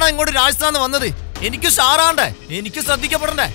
എന്തിനാണ് ഇങ്ങോട്ട് രാജസ്ഥാന്ന് വന്നത്? എനിക്ക് ഷാറാണ്ടേ എനിക്ക് ശ്രദ്ധിക്കപ്പെടണ്ടേ?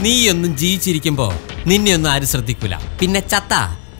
നീ ഒന്നും ജീവിച്ചിരിക്കുമ്പോ നിന്നെ ഒന്നും ആരും ശ്രദ്ധിക്കൂല. പിന്നെ ചത്ത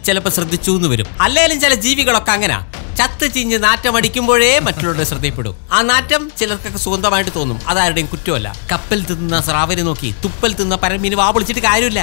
ചിലപ്പോ ശ്രദ്ധിച്ചു എന്ന് വരും. അല്ലേലും ചില ജീവികളൊക്കെ അങ്ങനെ. ചത്ത് ചിഞ്ഞ് നാറ്റം അടിക്കുമ്പോഴേ മറ്റുള്ളവരുടെ ശ്രദ്ധയിൽപ്പെടും. ആ നാറ്റം ചിലർക്കൊക്കെ സ്വന്തമായിട്ട് തോന്നും. അതാരുടെയും കുറ്റമല്ല. കപ്പൽ തിന്ന സ്രാവിനെ നോക്കി തുപ്പൽ തിന്ന പരമീന് വാ പൊളിച്ചിട്ട് കാര്യമില്ല.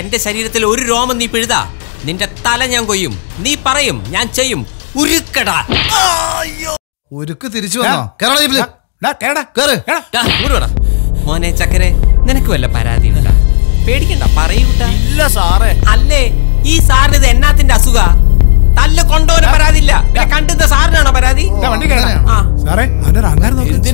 എന്റെ ശരീരത്തിൽ ഒരു രോമം നീ പിഴുതാ. നിന്റെ തല ഞാൻ കൊയ്യും. നീ പറയും ഞാൻ ചെയ്യും. ഉരുക്കടാ. ഉരുക്ക് തിരിച്ചു വന്നോ? കേരള ജീപ്പിൽ. മോനെ ചക്കരെ നിനക്ക് വല്ല പരാതി ഉണ്ടാ? പേടിക്കണ്ട പറയൂട്ട ഇല്ല സാറേ. അല്ലേ ഈ സാറിന് ഇത് എന്നാത്തിന്റെ അസുഖ? തല്ല കൊണ്ടോന് പരാതി ഇല്ല പിന്നെ കണ്ടുന്ന സാറിനാണോ പരാതി? സാറേ അവന്റെ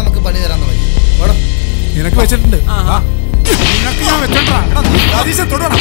നമുക്ക് പണി തരാൻ തുടങ്ങി. നിനക്ക് വെച്ചിട്ടുണ്ട്. നിനക്ക് ഞാൻ വെച്ചിട്ടാ തൊടണം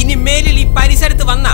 ഇനി മേലിൽ ഈ പരിസരത്ത് വന്ന.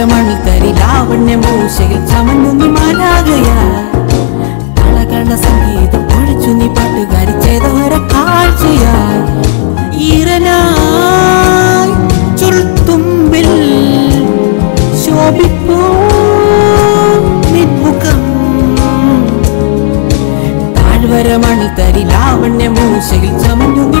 താഴ്വര തരി ലാവണ്യ മൂശയിൽ ചമഞ്ഞു നീ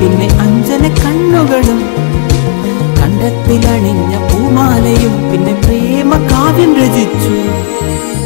പിന്നെ അഞ്ജന കണ്ണുകളും കണ്ടത്തിലണിഞ്ഞ പൂമാലയും പിന്നെ പ്രേമ കാവ്യം രചിച്ചു.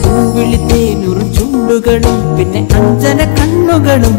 പൂവിളിത്തേനുറും ചുണ്ടുകളും പിന്നെ അഞ്ജന കണ്ണുകളും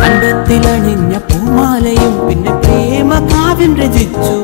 കണ്ടത്തിലണിഞ്ഞ പൂമാലയും പിന്നെ പ്രേമ കാവ്യം രചിച്ചു.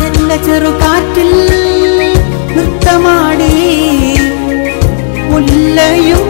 ചെല്ല ചെറുകാറ്റിൽ നൃത്തമാടി മുല്ലയും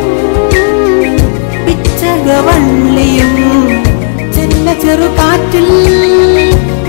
പിച്ചകവള്ളിയും ചെറുകാറ്റിൽ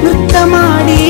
നൃത്തമാടി.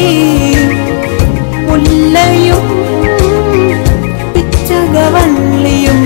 മുല്ലയും പിച്ചകവള്ളിയും.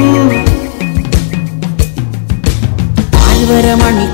താഴ്വര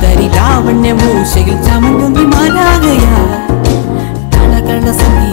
തരി ലാവണ്യ മൂശയിൽ നീ മാലാകയാ കളകള സംഗീതം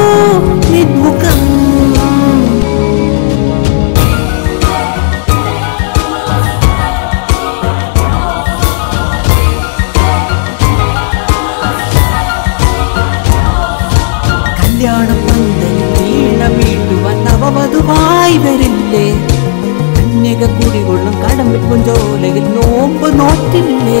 കന്യക കുടികൊള്ളും കടമ്പിൽ പുഞ്ചോലയിൽ നോമ്പ് നോറ്റില്ലേ?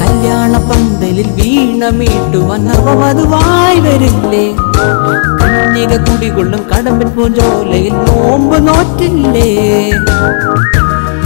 കല്യാണ പന്തലിൽ വീണ അത് വായി വരില്ലേ? കന്യക കുടികൊള്ളും കടമ്പിൽ പൂഞ്ചോലയിൽ നോമ്പ് നോറ്റില്ലേ?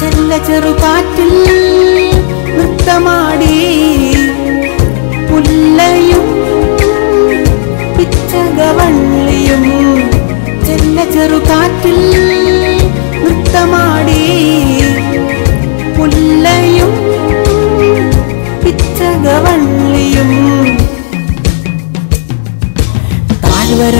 ചെല്ല ചെറുകാറ്റിൽ നൃത്തമാടി. മുല്ലയും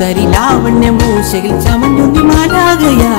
താഴ്വര മണിത്തരി ലാവണ്യ മൂശയിൽ ചമഞ്ഞു നീ മാലാകയാ